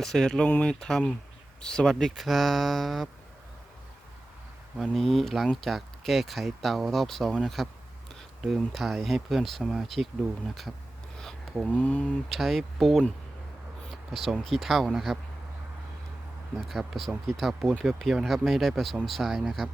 เกษตรลงมือทำสวัสดีครับ วันนี้หลังจากแก้ไขเตารอบสองนะครับลืมถ่ายให้เพื่อนสมาชิกดูนะครับ ผมใช้ปูนผสมขี้เถ้านะครับนะครับ ผสมขี้เถ้าปูนเพียวๆนะครับ ไม่ได้ผสมทรายนะครับ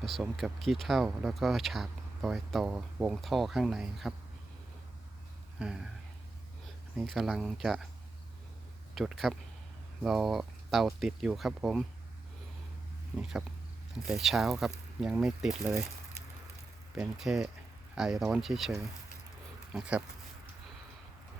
ผสมกับขี้เถ้าแล้วก็ฉาบรอยต่อวงท่อข้างในครับอ่านี่กำลังจะจุดครับ รอเตาติดอยู่ครับผม นี่ครับ ตั้งแต่เช้าครับยังไม่ติดเลย เป็นแค่ไอร้อนเฉยๆนะครับ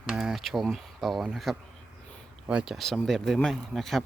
มาชมต่อนะครับ ว่าจะสำเร็จหรือไม่นะครับ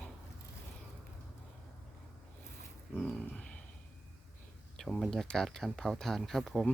ชมบรรยากาศการเผาถ่านครับผม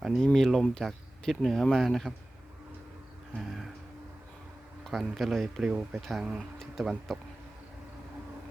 วันนี้มีลมจากทิศเหนือมานะครับ อ่า ควันก็เลยปลิวไปทางทิศตะวันตก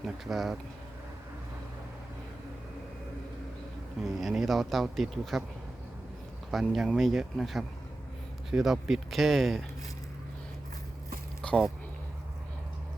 นะครับนี่อันนี้เราเตาติดอยู่ครับ ควันยังไม่เยอะนะครับ คือเราปิดแค่ขอบ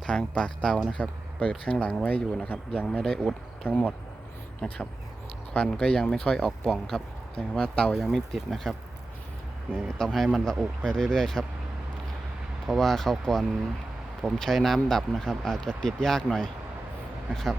ทางปากเตานะครับ เปิดข้างหลังไว้อยู่นะครับ ยังไม่ได้อุดทั้งหมดนะครับ ควันก็ยังไม่ค่อยออกป่องครับแต่ว่าเตายังไม่ติดนะครับนี่ต้องให้มันระอุไปเรื่อยๆครับ เพราะว่าเขาก่อนผมใช้น้ำดับนะครับ อาจจะติดยากหน่อยนะครับ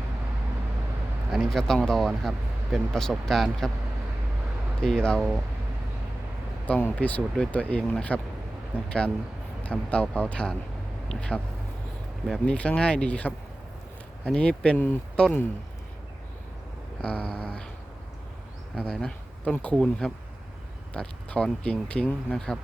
อันนี้ก็ต้องรอนะครับเป็นประสบการณ์ครับ ที่เราต้องพิสูจน์ด้วยตัวเองนะครับ ในการทำเตาเผาถ่านนะครับ แบบนี้ก็ง่ายดีครับ อันนี้เป็นต้นอาอะไรนะ ต้นคูณครับ ตัดทอนกิ่งทิ้งนะครับ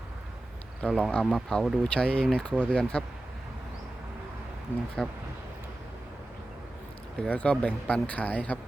ก็ลองเอามาเผาดูใช้เองในครัวเรือนครับนะครับเหลือก็แบ่งปันขายครับ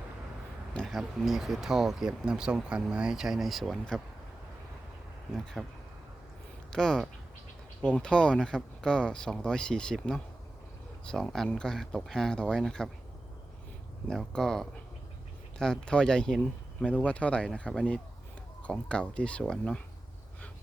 นะครับ นี่คือท่อเก็บน้ำส้มควันไม้ใช้ในสวนครับนะครับ ก็วงท่อนะครับก็ 240 เนาะสองอันก็ตก 500 นะครับ แล้วก็ถ้าท่อใยหินไม่รู้ว่าเท่าไหร่นะครับ อันนี้ของเก่าที่สวนเนาะ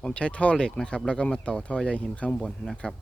ผมใช้ท่อเหล็กนะครับ แล้วก็มาต่อท่อใยหินข้างบนนะครับ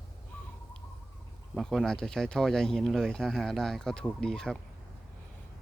บางคนอาจจะใช้ท่อใยหินเลยถ้าหาได้ก็ถูกดีครับ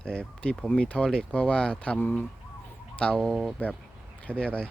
แต่ที่ผมมีท่อเหล็กเพราะว่าทำเตาแบบเขาเรียกอะไร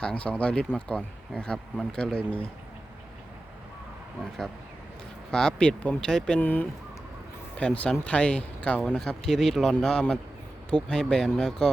ถัง200ลิตรมาก่อนนะครับ มันก็เลยมีนะครับฝาปิดผมใช้เป็นแผ่นสันไทยเก่านะครับ ที่รีดรอนแล้วเอามาทุบให้แบนแล้วก็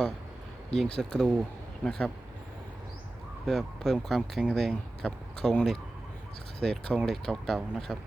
ยิงสกรูนะครับ พื่อเพิ่มความแข็งแรงกับโครงเหล็ก เศษโครงเหล็กเก่าๆนะครับ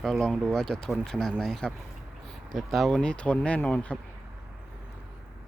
ก็ลองดูว่าจะทนขนาดไหนครับ แต่เตานี้ทนแน่นอนครับ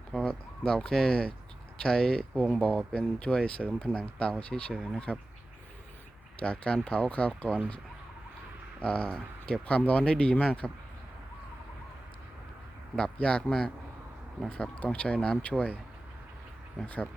เพราะเราแค่ใช้วงบ่อเป็นช่วยเสริมผนังเตาเฉยๆนะครับ จากการเผาคราวก่อนอเก็บความร้อนได้ดีมากครับ ดับยากมากนะครับ ต้องใช้น้ำช่วย นะครับ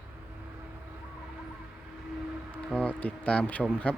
ก็ติดตามชมครับ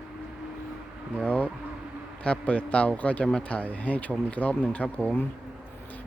เดี๋ยวถ้าเปิดเตาก็จะมาถ่ายให้ชมอีกรอบหนึ่งครับผม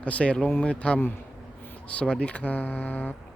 เกษตรลงมือทำสวัสดีครับ